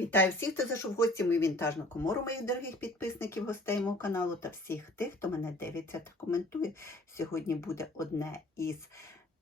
Вітаю всіх, хто зайшов в гості мою вінтажну комору, моїх дорогих підписників, гостей мого каналу та всіх тих, хто мене дивиться та коментує. Сьогодні буде одне із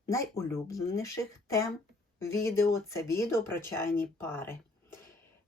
найулюбленіших тем відео. Це відео про чайні пари,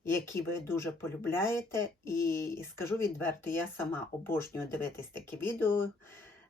які ви дуже полюбляєте. І скажу відверто, я сама обожнюю дивитись такі відео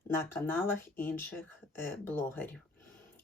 на каналах інших е, блогерів.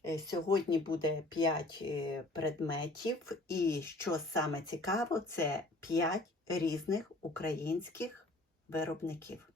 Е, Сьогодні буде 5 предметів, і що саме цікаво, це 5 різних українських виробників.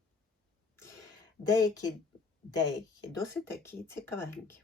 Деякі, деякі досить такі цікавенькі.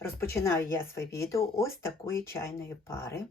Розпочинаю я своє відео ось такої чайної пари.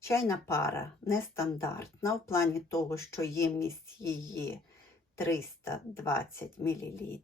Чайна пара нестандартна в плані того, що ємність її 320 мл.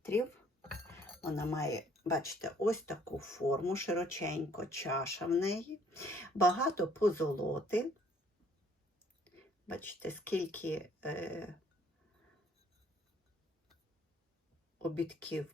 Вона має, бачите, ось таку форму, широченько чаша в неї, багато позолоти. Бачите, скільки е, обідків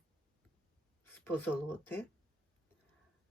з позолоти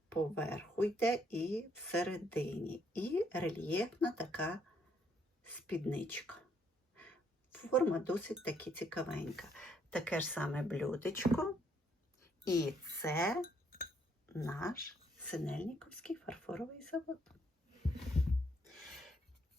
поверху йде і всередині. І рельєфна така спідничка. Форма досить таки цікавенька. Таке ж саме блюдечко. І це наш Синельниковський фарфоровий завод.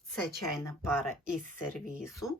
Це чайна пара із сервізу.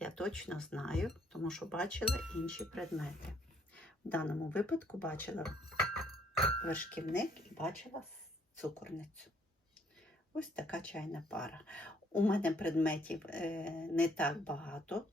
Я точно знаю, тому що бачила інші предмети. В даному випадку бачила вершківник і бачила цукорницю. Ось така чайна пара. У мене предметів е, не так багато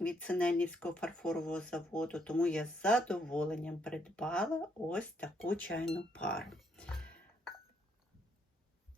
від Синельнівського фарфорового заводу, тому я з задоволенням придбала ось таку чайну пару.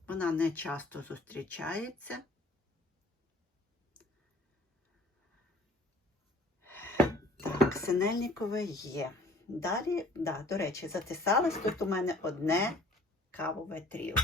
Вона не часто зустрічається. Так, Синельникове є. Далі, да, до речі, затисалось тут у мене одне кавове тріо.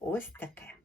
Ось таке.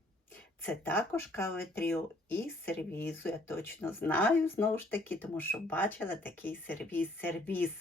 Це також каве тріо і сервізу. Я точно знаю, знову ж таки, тому що бачила такий сервіз. Сервіз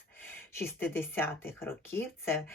60-х років. Це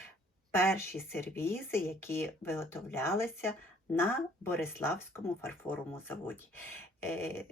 перші сервізи, які виготовлялися на Бориславському фарфоровому заводі. Е,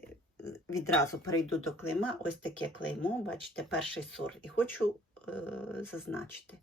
відразу перейду до клейма. Ось таке клеймо, бачите, перший сорт. І хочу е, зазначити.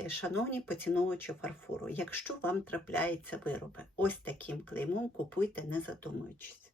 Е, Шановні поціновувачі фарфору, якщо вам трапляються вироби, ось таким клеймом купуйте, не задумуючись.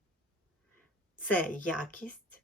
Це якість,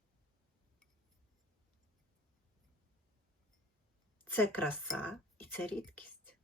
це краса і це рідкість.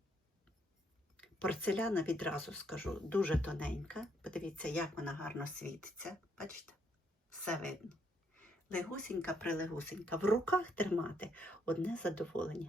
Порцеляна відразу скажу, дуже тоненька. Подивіться, як вона гарно світиться. Бачите? Все видно. Легусенька прилегусенька. В руках тримати одне задоволення.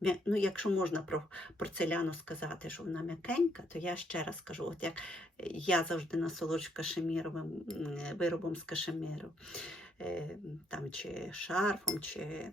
Ну, якщо можна про порцеляну сказати, що вона м'якенька, то я ще раз кажу, от як я завжди насолоджуюсь кашеміровим виробом з кашеміру, е, там чи шарфом, чи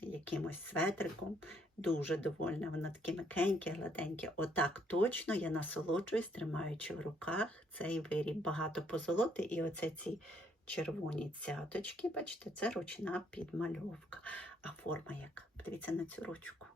якимось светриком. Дуже довольна, вона таке м'якеньке, гладеньке. Отак точно я насолоджуюсь, тримаючи в руках цей виріб. Багато позолоти і оце ці червоні цяточки, бачите, це ручна підмальовка. А форма яка? Подивіться на цю ручку.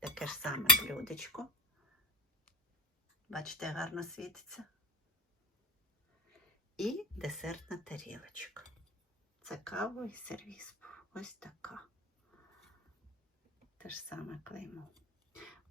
Таке ж саме блюдечко. Бачите, гарно світиться. І десертна тарілочка. Це кавовий сервіс. Ось така. Те ж саме клеймо.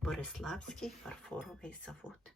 Бориславський фарфоровий завод.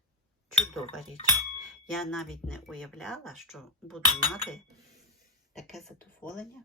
Чудова річ. Я навіть не уявляла, що буду мати таке задоволення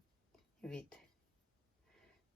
від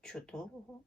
чудового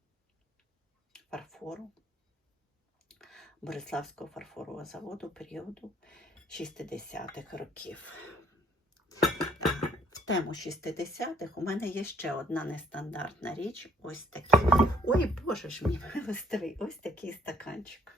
фарфору Бориславського фарфорового заводу періоду 60-х років. В тему 60-х у мене є ще одна нестандартна річ. Ось такий. Ой, боже ж мій милостивий, ось такий стаканчик.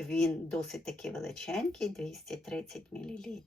Він досить таки величенький, 230 мл.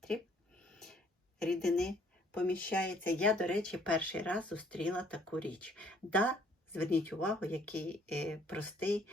Рідини поміщається. Я, до речі, перший раз зустріла таку річ. Да, зверніть увагу, який е, простий,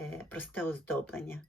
е, просте оздоблення.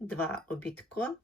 Два обідко,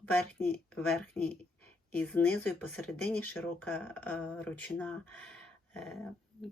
верхній, верхній і знизу, і посередині широка е, ручна,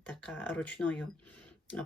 така ручною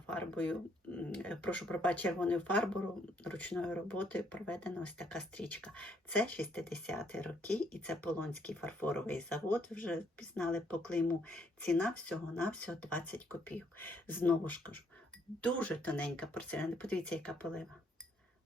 фарбою, е, прошу пробачити, червоною фарбою ручною роботою проведена ось така стрічка. Це 60-ті роки, і це Полонський фарфоровий завод. Вже впізнали по клейму. Ціна всього-навсього 20 копійок. Знову ж кажу, дуже тоненька порцеляна. Подивіться, яка полива.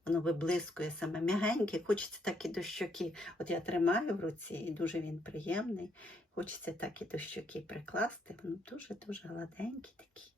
Воно виблискує саме м'ягеньке, хочеться так і до щоки. От я тримаю в руці, і дуже він приємний. Хочеться так і до щоки прикласти. Він дуже-дуже гладенький такий.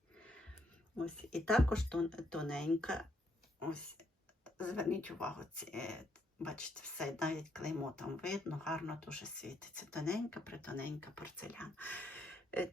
Ось. І також тон- тоненька. Ось, зверніть увагу, ці, е, бачите, все, навіть клеймо там видно, гарно дуже світиться. Тоненька, притоненька порцеляна. Е,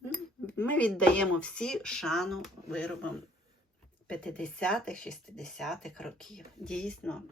ну, Ми віддаємо всі шану виробам 50-х, 60-х років. Дійсно,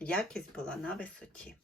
якість була на висоті.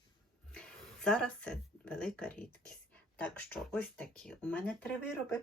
Зараз це велика рідкість. Так що ось такі у мене три вироби.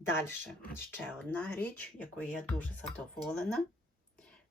Далі ще одна річ, якою я дуже задоволена.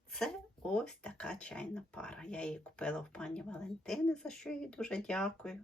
Це ось така чайна пара. Я її купила в пані Валентини, за що їй дуже дякую.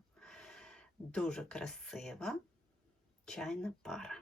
Дуже красива чайна пара.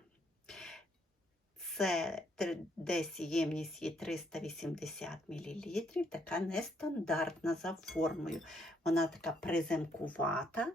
Це десь ємність є 380 мл, така нестандартна за формою. Вона така приземкувата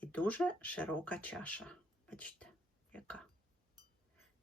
і дуже широка чаша. Бачите, яка?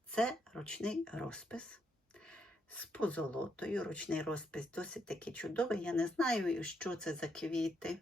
Це ручний розпис з позолотою. Ручний розпис досить таки чудовий. Я не знаю, що це за квіти.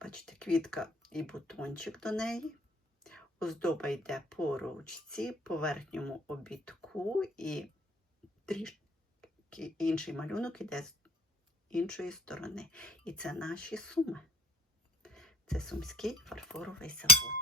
Бачите, квітка і бутончик до неї. Оздоба йде по ручці, по верхньому обідку і трішки інший малюнок іде іншої сторони. І це наші суми. Це Сумський фарфоровий завод.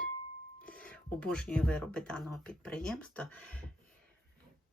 Обожнюю вироби даного підприємства.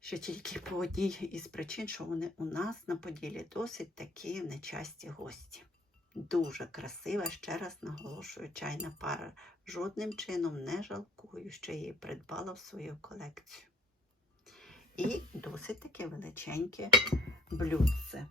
Що тільки по одній із причин, що вони у нас на Поділі досить такі нечасті гості. Дуже красива, ще раз наголошую, чайна пара. Жодним чином не жалкую, що її придбала в свою колекцію. І досить таке величеньке блюдце,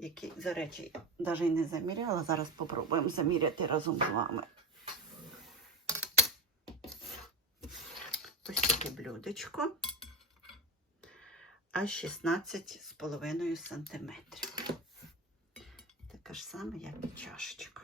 які, за речі, я навіть не заміряла. Зараз спробуємо заміряти разом з вами. Ось таке блюдечко. Аж 16,5 см. Таке ж саме, як і чашечка.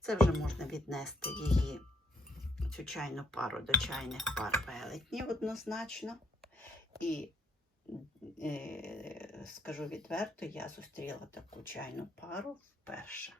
Це вже можна віднести її, цю чайну пару до чайних пар велетнів однозначно. І скажу відверто, я зустріла таку чайну пару вперше.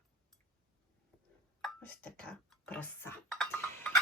Ось така краса.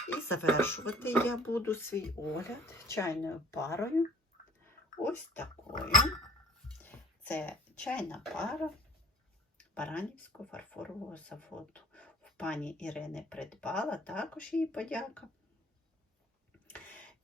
І завершувати я буду свій огляд чайною парою. Ось такою. Це чайна пара Баранівського фарфорового заводу. В пані Ірини придбала, також їй подяка.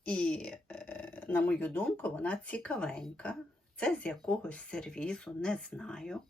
І, е, на мою думку, вона цікавенька. Це з якогось сервізу, не знаю.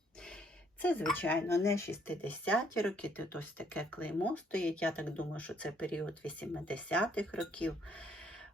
Це, звичайно, не 60-ті роки, тут ось таке клеймо стоїть. Я так думаю, що це період 80-х років.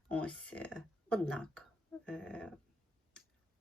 Ось, е, однак, е,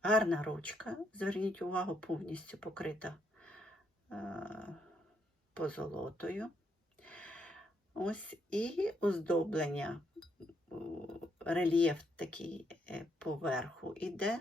гарна ручка, зверніть увагу, повністю покрита е, позолотою. Ось і оздоблення, рельєф такий е, поверху іде.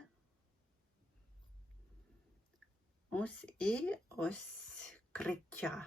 Ось і ось криття.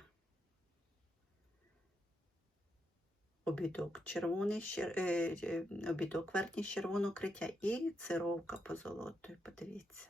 Обідок червоний, е, е, обідок верхній з червоного криття і цировка позолотою, подивіться.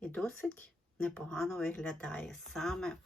І досить непогано виглядає саме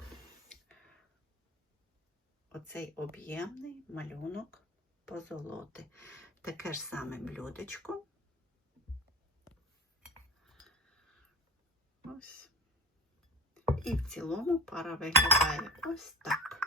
оцей об'ємний малюнок позолоти. Таке ж саме блюдечко. Ось. І в цілому пара виглядає ось так.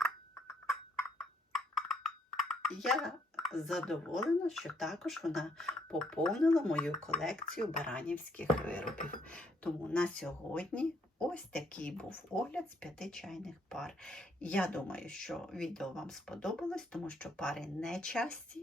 Я задоволена, що також вона поповнила мою колекцію баранівських виробів. Тому на сьогодні ось такий був огляд з п'яти чайних пар. Я думаю, що відео вам сподобалось, тому що пари не часті.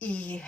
І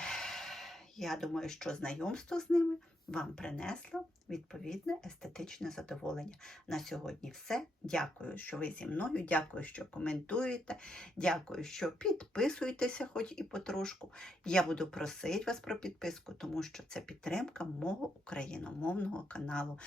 я думаю, що знайомство з ними вам принесло відповідне естетичне задоволення. На сьогодні все. Дякую, що ви зі мною. Дякую, що коментуєте. Дякую, що підписуєтеся, хоч і потрошку. Я буду просити вас про підписку, тому що це підтримка мого україномовного каналу.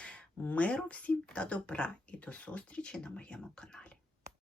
Миру всім та добра і до зустрічі на моєму каналі.